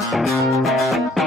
Música